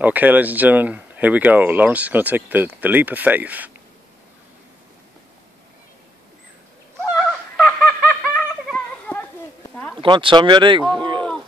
Okay, ladies and gentlemen, here we go. Lawrence is going to take the, the leap of faith. Go on, Tom, you ready? Oh.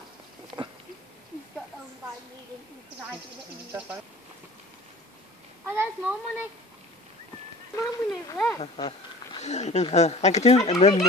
I can do it, and then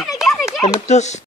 and the dust